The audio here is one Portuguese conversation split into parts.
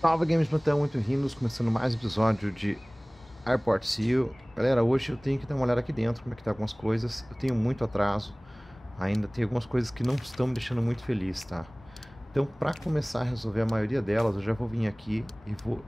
Salve Games Plantão, muito bem-vindos, começando mais um episódio de Airport Seal. Galera, hoje eu tenho que dar uma olhada aqui dentro, como é que tá algumas coisas. Eu tenho muito atraso, ainda tem algumas coisas que não estão me deixando muito feliz, tá? Então, para começar a resolver a maioria delas, eu já vou vir aqui e vou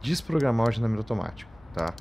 desprogramar o agendamento automático, tá?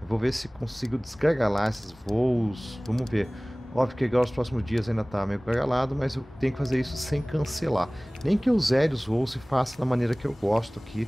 Eu vou ver se consigo desgargalar esses voos, vamos ver. Óbvio que agora os próximos dias ainda tá meio gargalado, mas eu tenho que fazer isso sem cancelar. Nem que eu zere os voos e faça da maneira que eu gosto aqui,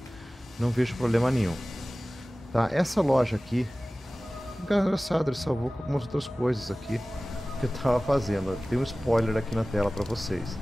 não vejo problema nenhum. Tá, essa loja aqui, engraçado, ele salvou com algumas outras coisas aqui que eu tava fazendo. Tem um spoiler aqui na tela para vocês.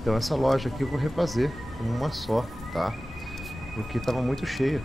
Então essa loja aqui eu vou refazer com uma só, tá? Porque tava muito cheia.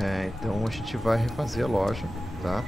É, então a gente vai refazer a loja, tá?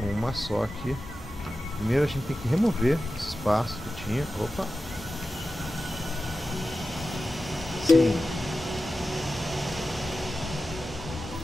Uma só aqui. Primeiro a gente tem que remover esse espaço que tinha. Opa! Sim.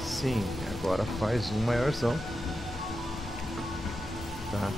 Sim, agora faz um maiorzão. Tá.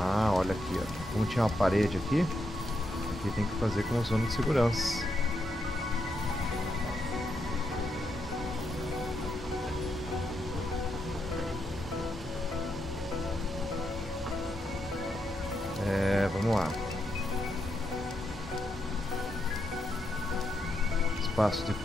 Ah, olha aqui, ó. Como tinha uma parede aqui, aqui tem que fazer com zona de segurança.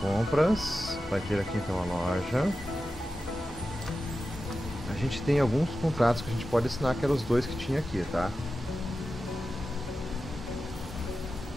Compras. Vai ter aqui então a loja. A gente tem alguns contratos que a gente pode assinar, que eram os dois que tinha aqui, tá?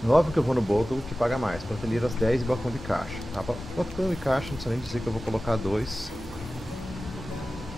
Óbvio que eu vou no Bogle que paga mais. Prateleiras 10 e balcão de caixa. Tá? Balcão de caixa, não precisa nem dizer que eu vou colocar dois.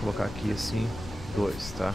Vou colocar aqui assim, dois, tá?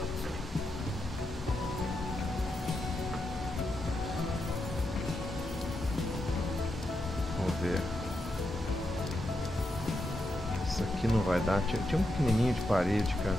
Vai dar. Tinha, tinha um pequenininho de parede, cara.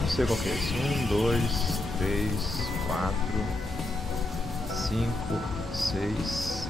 Não sei qual que é esse. Um, dois, três, quatro, cinco, seis,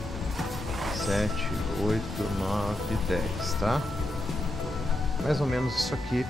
sete, oito, nove, dez, tá? Mais ou menos isso aqui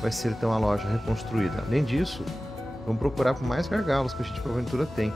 vai ser então a loja reconstruída. Além disso, vamos procurar por mais gargalos que a gente porventura tem.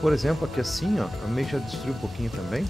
Por exemplo, aqui assim, ó, a meio já destruiu um pouquinho também.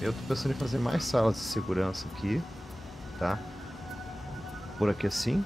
Eu tô pensando em fazer mais salas de segurança aqui, tá? Por aqui assim.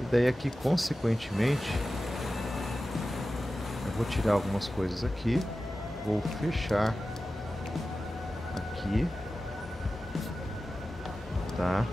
E daí aqui, consequentemente, eu vou tirar algumas coisas aqui. Vou fechar aqui. Tá?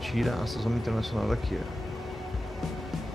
Tira a zona internacional daqui, ó.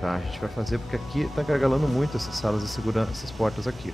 Tá, a gente vai fazer porque aqui está gargalando muito essas salas de segurança, essas portas aqui.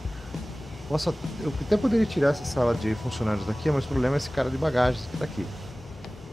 Posso, eu até poderia tirar essa sala de funcionários daqui, mas o problema é esse cara de bagagens que tá aqui.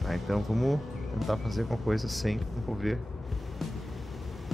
Tá, então vamos tentar fazer alguma coisa sem envolver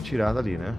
tirada ali, né?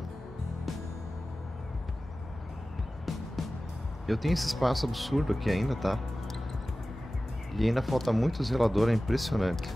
Eu tenho esse espaço absurdo aqui ainda, tá? E ainda falta muito zelador, é impressionante.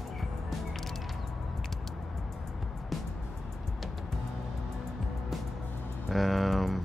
Um,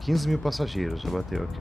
15 mil passageiros já bateu aqui.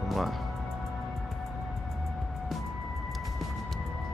Vamos lá.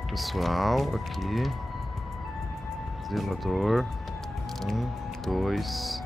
Pessoal, aqui. Zelador. Um, dois.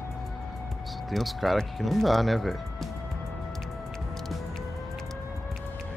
Só tem uns caras aqui que não dá, né, velho?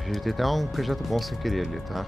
Ajeitei até um projeto bom sem querer ali, tá?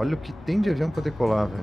Olha o que tem de avião pra decolar, velho.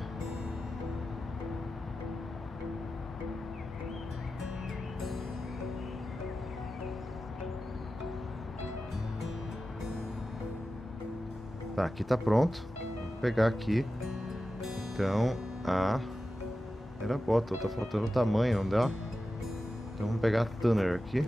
Tá, aqui tá pronto. Vou pegar aqui. Então, a... Era bota, tá faltando o tamanho, não dá? Então vamos pegar a Tunner aqui.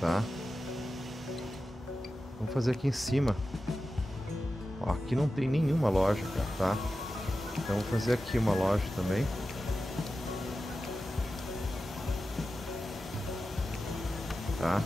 Tá. Vamos fazer aqui em cima. Ó, aqui não tem nenhuma loja, cara, tá? Então vou fazer aqui uma loja também. Tá?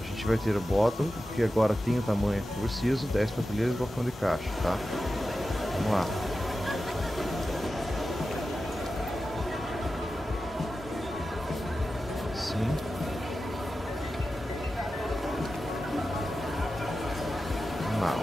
A gente vai ter o bottom, que agora tem o tamanho que preciso, 10 prateleiras e balcão de caixa, tá? Vamos lá.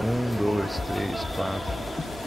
Um, dois, três, quatro,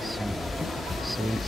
cinco, seis,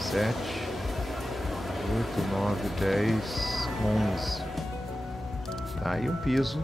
sete, oito, nove, dez, onze. Tá, e o piso.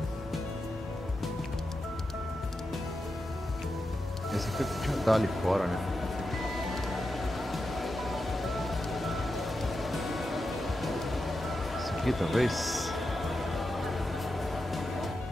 Esse aqui já tá ali fora, né? Esse aqui talvez.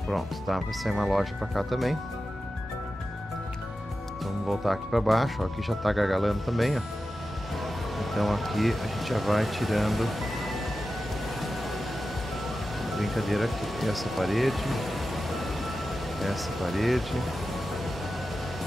Pronto, tá? Vai sair uma loja pra cá também. Aqui pra baixo. Ó, aqui já tá gargalando também, ó. Então aqui a gente já vai tirando brincadeira aqui. Essa parede, essa parede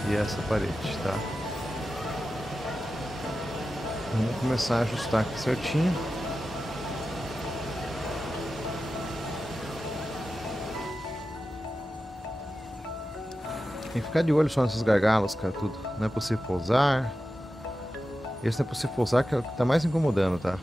e essa parede, tá? Vamos começar a ajustar aqui certinho. Tem que ficar de olho só nesses gargalos, cara, tudo. Não é possível pousar. Esse não é possível pousar, que é o que tá mais incomodando, tá?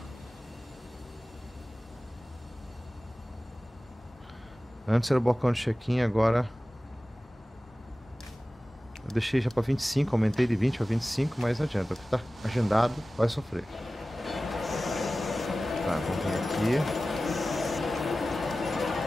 Antes era o balcão de check-in, agora... Eu deixei já para 25, aumentei de 20 para 25, mas não adianta. O que tá agendado vai sofrer. Tá, vamos vir aqui.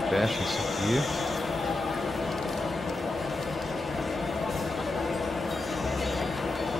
Fecha isso aqui.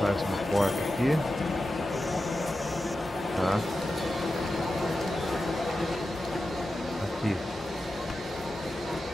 Faz uma porta aqui. Tá? Aqui.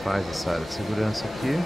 Faz essa área de segurança aqui.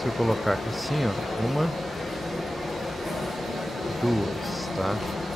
Se eu colocar aqui assim, ó, uma, duas, tá?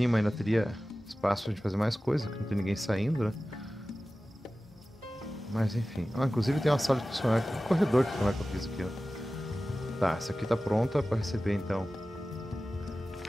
Cima ainda teria espaço gente fazer mais coisa, que não tem ninguém saindo, né? Mas enfim. Ah, inclusive tem uma sala de funcionário, um corredor de funcionário que eu fiz aqui, ó. Tá, essa aqui tá pronta para receber então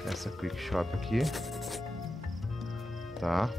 essa quick shop aqui. Tá.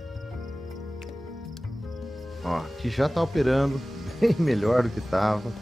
Ó, aqui já tá operando bem melhor do que estava.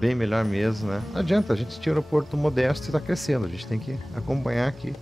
Bem melhor mesmo, né? Não adianta, a gente tinha um aeroporto modesto e está crescendo. A gente tem que acompanhar aqui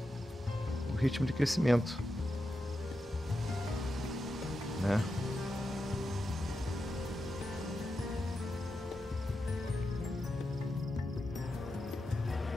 ritmo de crescimento. Né?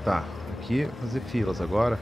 Tá, aqui fazer filas agora.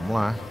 Vamos lá.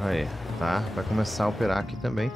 Aí, tá? Vai começar a operar aqui também.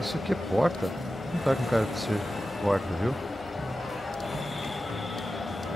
Isso aqui é porta? Não tá com cara de ser porta, viu?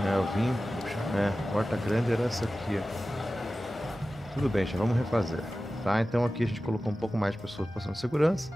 É, eu vim... É, porta grande era essa aqui. Tudo bem, já vamos refazer. Tá? Então aqui a gente colocou um pouco mais de pessoas passando segurança.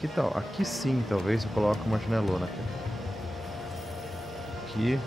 Aqui tá, aqui sim, talvez eu coloque uma janelona aqui. Aqui.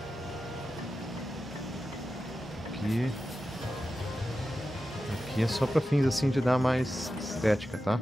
Aqui. É só para fins assim de dar mais estética, tá?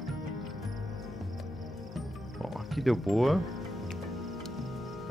Bom, aqui deu boa.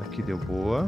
Aqui deu boa.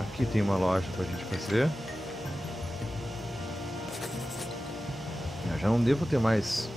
Aqui tem uma loja pra gente fazer. Eu já não devo ter mais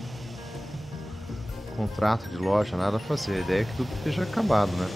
contrato de loja, nada a fazer. A ideia é que tudo esteja acabado, né?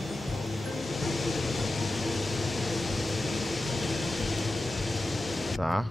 Tá.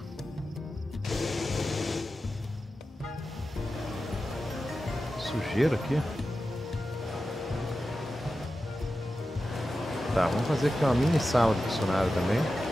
sujeira aqui. Tá, vamos fazer aqui uma mini sala de funcionário também.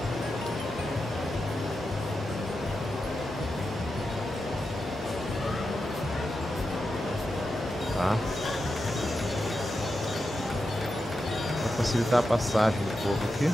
Facilitar a passagem do povo aqui.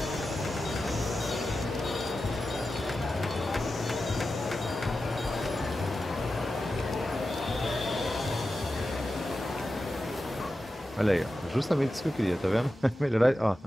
Olha aí, ó. Justamente isso que eu queria, tá vendo? Melhorar, ó. A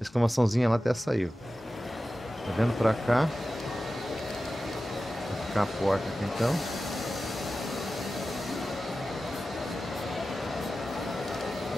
exclamaçãozinha lá até saiu. Tá vendo pra cá? Vou ficar a porta aqui então.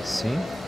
Assim.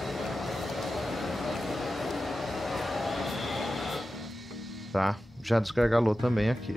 Tá. Já desgargalou também aqui.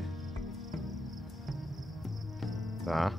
Tá.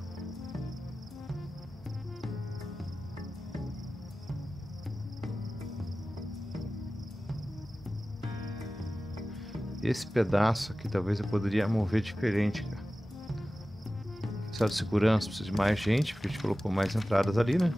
Esse pedaço aqui talvez eu poderia mover diferente, cara. Precisa de segurança, precisa de mais gente, porque a gente colocou mais entradas ali, né?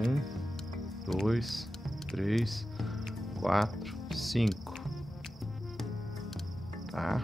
Um, dois, três, quatro, cinco. Tá.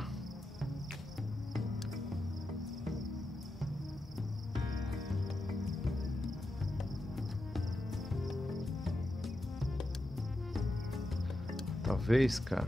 vez, cara.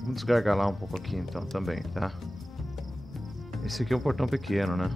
Vamos desgargalar um pouco aqui então também, tá? Esse aqui é um portão pequeno, né?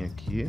Vir aqui.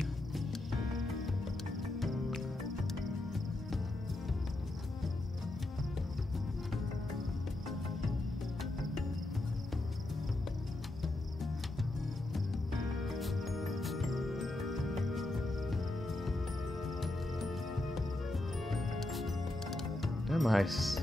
mais.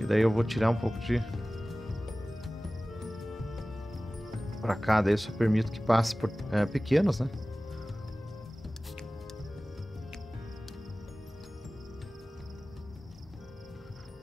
E daí eu vou tirar um pouco de... Pra cá, daí eu só permito que passe por é, pequenos, né?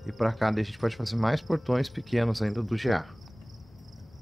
E pra cá daí a gente pode fazer mais portões pequenos ainda do GA.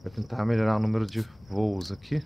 Vou tentar melhorar o número de voos aqui.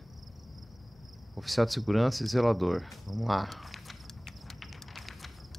Oficial de segurança e zelador. Vamos lá.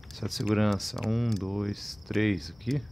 Oficial de segurança. Um, dois, três aqui.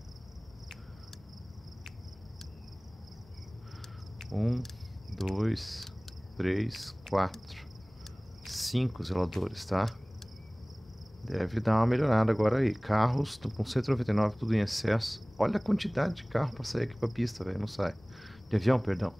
Um, dois, três, quatro. Cinco zeladores, tá? Deve dar uma melhorada agora aí. Carros, tô com 199, tudo em excesso. Olha a quantidade de carro pra sair aqui pra pista, velho. Não sai. De avião, perdão.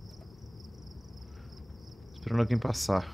Esperando alguém passar.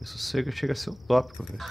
Isso chega, chega a ser utópico, velho.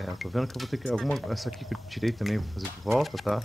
É, tô vendo que eu vou ter que... Alguma... Essa aqui que eu tirei também vou fazer de volta, tá?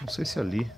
Não sei se é ali.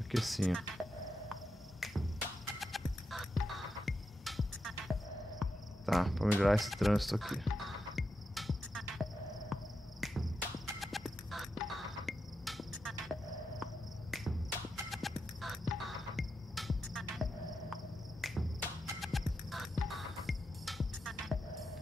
Aqui assim, ó. Tá, pra melhorar esse trânsito aqui.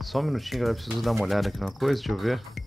Só um minutinho, galera. Preciso dar uma olhada aqui numa coisa. Deixa eu ver.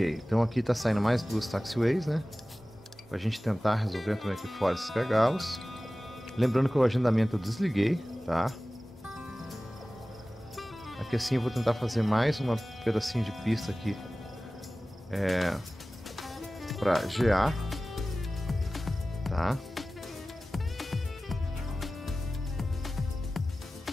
Ok, então aqui está saindo mais duas taxiways, né? Para a gente tentar resolver também aqui fora esses gargalos. Lembrando que o agendamento eu desliguei, tá? Aqui assim eu vou tentar fazer mais uma pedacinho de pista aqui é, para GA, tá?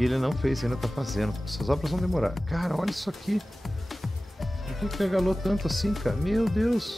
Aqui ele não fez, ainda tá fazendo. Essas obras vão demorar. Cara, olha isso aqui. que gargalou tanto assim, cara? Meu Deus!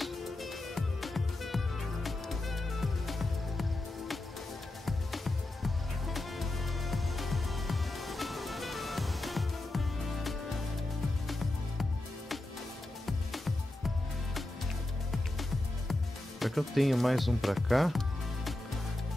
Será que eu tenho mais um pra cá?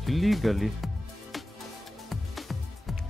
Que liga ali.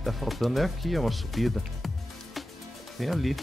Tá faltando é aqui, é uma subida. Tem ali.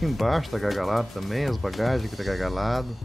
embaixo tá gargalado também, as bagagens que tá gargalado.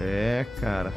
É, cara.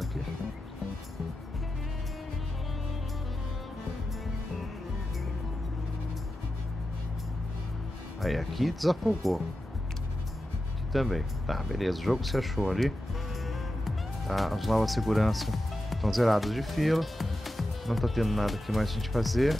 Tá aqui. Aí, aqui desafogou. Aqui também. Tá, beleza. O jogo se achou ali. Tá, as novas seguranças estão zeradas de fila. Não tá tendo nada aqui mais a gente fazer.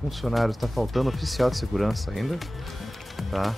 Funcionário está faltando. Oficial de segurança ainda. Tá.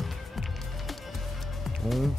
Um,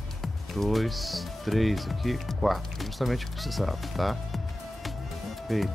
dois, três aqui, quatro. Justamente o que precisava, tá? Feito.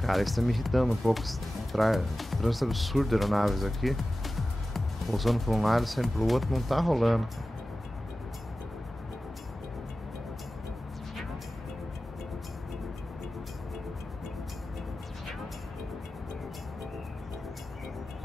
Cara, isso tá me irritando um pouco. Tra... Trânsito absurdo aeronaves aqui. Pousando para um lado, saindo para o outro, não tá rolando.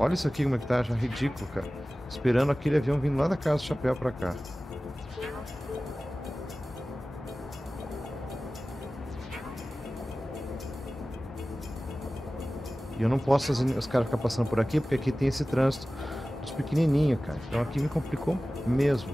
Olha isso aqui como é que tá, já ridículo, cara. Esperando aquele avião vindo lá da casa do chapéu pra cá. E eu não posso os caras ficar passando por aqui, porque aqui tem esse trânsito dos pequenininhos, cara. Então aqui me complicou mesmo.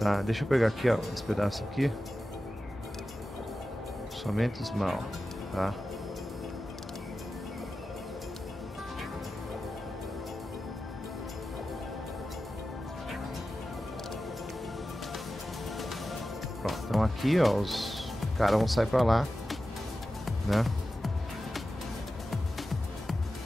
Tá, deixa eu pegar aqui, ó, esse pedaço aqui. Somente mal, tá? Aqui, ó, os caras vão sair pra lá, né?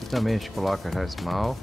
também a gente coloca já small.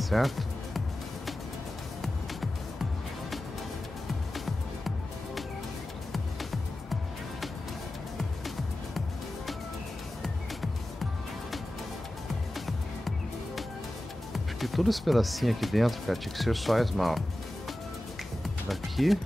Certo? Acho que todo esse pedacinho aqui dentro, cara, tinha que ser só small. Daqui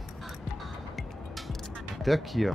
até aqui, ó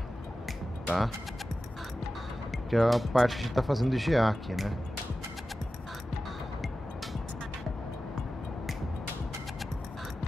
tá? Que é a parte que a gente tá fazendo de GA aqui, né?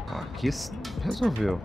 Aqui resolveu.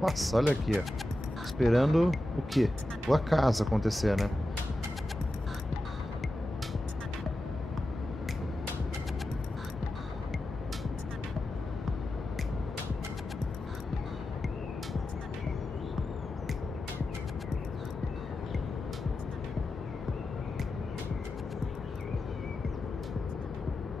Nossa, olha aqui, ó. Esperando o quê? O acaso acontecer, né?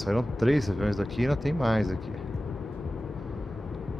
Saíram três aviões daqui e ainda tem mais aqui.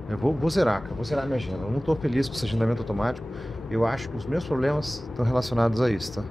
Eu vou, vou zerar, cara. Vou zerar minha agenda. Eu não estou feliz com esse agendamento automático. Eu acho que os meus problemas estão relacionados a isso, tá?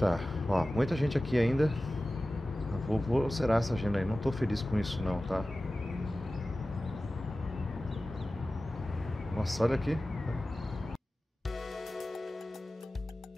Tá, ó, muita gente aqui ainda. Eu vou, vou zerar essa agenda aí. Não estou feliz com isso não, tá? Nossa, olha aqui.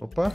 Opa!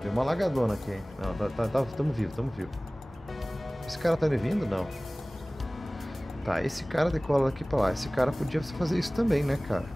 Deu uma lagadona aqui, hein? Não, tá, tá, tá, tamo vivo, tamo vivo. Esse cara tá me vindo? Não. Tá, esse cara decola daqui pra lá. Esse cara podia fazer isso também, né, cara?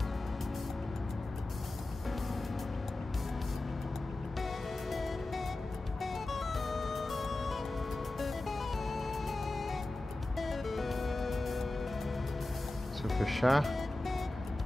Se eu fechar,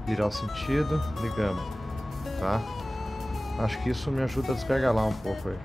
virar o sentido, ligamos, tá? Acho que isso me ajuda a desgargalar um pouco aí.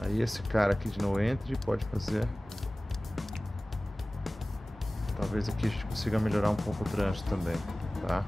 Aí esse cara aqui de no entry pode fazer. Talvez aqui a gente consiga melhorar um pouco o trânsito também, tá?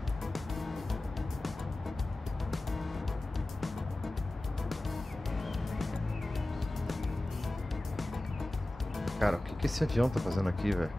Esse avião tá fazendo aqui, velho?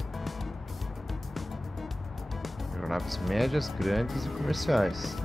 Aeronaves médias, grandes e comerciais.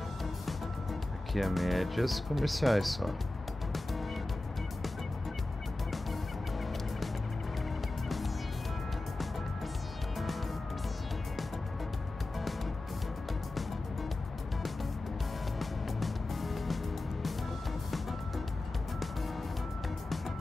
Aqui é médias comerciais só.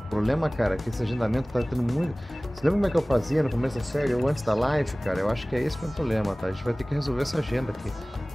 O problema, cara, é que esse agendamento tá tendo muito. Você lembra como é que eu fazia no começo da série ou antes da live, cara? Eu acho que é esse o meu problema, tá? A gente vai ter que resolver essa agenda aqui.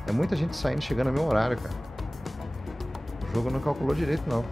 É muita gente saindo e chegando no meu horário, cara. O jogo não calculou direito, não.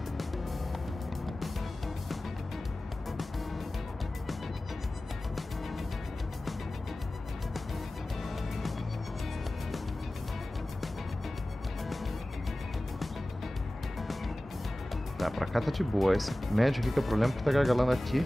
Tá, pra cá tá de boa. Esse médio aqui que é o problema, que tá gargalando aqui.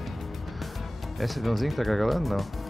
Esse aviãozinho que tá gargalando? Não.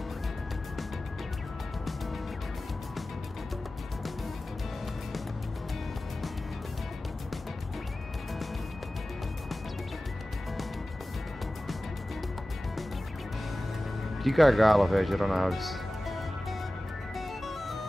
Que gargala, velho, de aeronaves.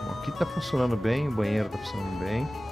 Bom, aqui tá funcionando bem, o banheiro tá funcionando bem.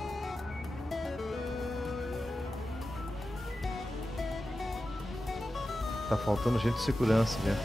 Tá faltando gente de segurança, né?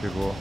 Chegou.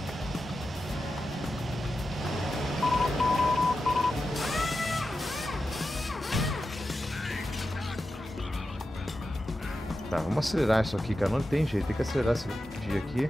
Tá, vamos acelerar isso aqui, cara. Não tem jeito, tem que acelerar esse dia aqui.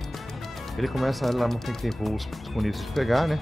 Ele começa lá no que tem voos disponíveis de pegar, né?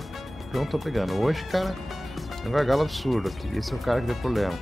Eu não tô pegando. Hoje, cara, é um gargalo absurdo aqui. Esse é o cara que deu problema.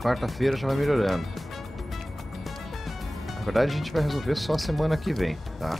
Quarta-feira já vai melhorando. Na verdade, a gente vai resolver só semana que vem, tá?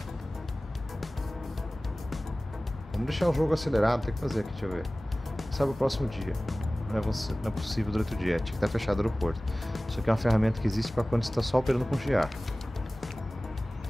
Vamos deixar o jogo acelerado, tem que fazer aqui, deixa eu ver. Sabe o próximo dia. Não é, não é possível durante o dia, tinha que estar fechado o aeroporto. Isso aqui é uma ferramenta que existe para quando você está só operando com GA.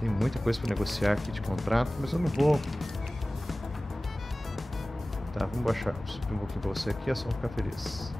Tem muita coisa para negociar aqui de contrato, mas eu não vou Tá, vamos baixar, subir um pouquinho pra você aqui, é só ficar feliz.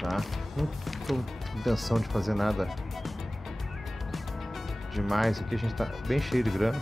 Tá, não tô com intenção de fazer nada demais aqui, a gente tá bem cheio de grana.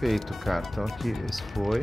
Perfeito, cara. Então aqui, esse foi.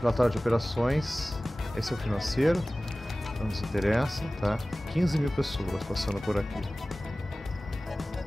Relatório de operações. Esse é o financeiro. Não nos interessa, tá? 15 mil pessoas passando por aqui.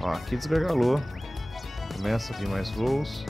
Ó, aqui desgargalou. Começa a vir mais voos.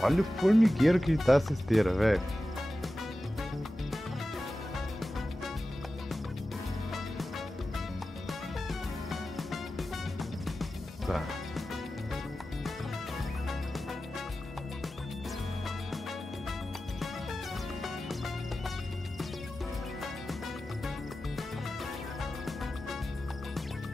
Olha o formigueiro que tá essa esteira, velho.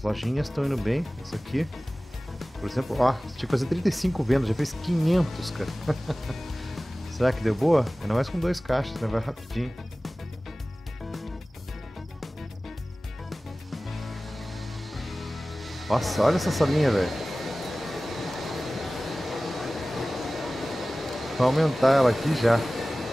As lojinhas estão indo bem. Isso aqui. Por exemplo, ó, tinha que fazer 35 vendas, já fez 500, cara. Será que deu boa? Ainda mais com dois caixas, né? Vai rapidinho. Nossa, olha essa salinha, velho. Vou aumentar ela aqui já,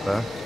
tá?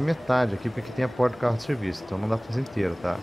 Metade aqui, porque aqui tem a porta do carro de serviço, então não dá pra fazer inteiro, tá?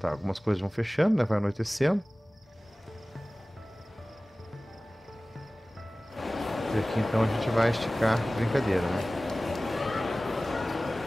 Tá, algumas coisas vão fechando, né? Vai anoitecendo. E aqui então a gente vai esticar a brincadeira, né?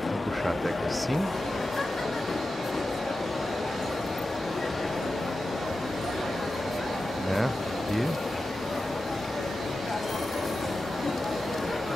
Vou puxar até aqui assim. Né? Aqui.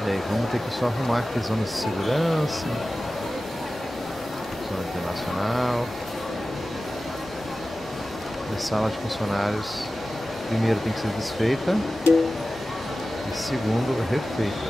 E aí, vamos ter que só arrumar aqui zonas de segurança. Zona internacional. A sala de funcionários primeiro tem que ser desfeita e segundo refeita,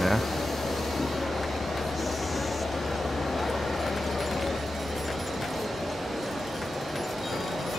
né?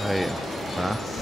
Aí, tá?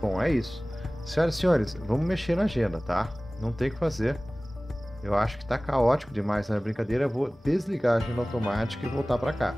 Bom, é isso. Senhoras e senhores, vamos mexer na agenda, tá? Não tem o que fazer. Eu acho que tá caótico demais na brincadeira. Eu vou desligar a agenda automática e voltar para cá.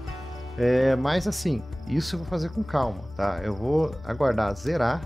É, mas assim, isso eu vou fazer com calma, tá? Eu vou aguardar zerar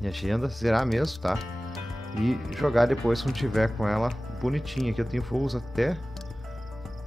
minha agenda, zerar mesmo, tá? E jogar depois quando tiver com ela bonitinha. Aqui eu tenho voos até...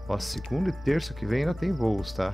Ó, segunda e terça que vem ainda tem voos, tá?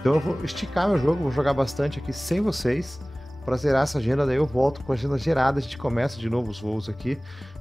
Então eu vou esticar meu jogo, vou jogar bastante aqui sem vocês para zerar essa agenda, daí eu volto com a agenda gerada, a gente começa de novo os voos aqui,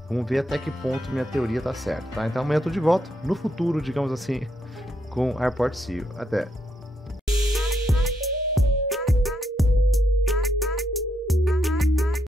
vamos ver até que ponto minha teoria tá certa, tá? Então amanhã eu tô de volta, no futuro, digamos assim, com Airport CEO. Até!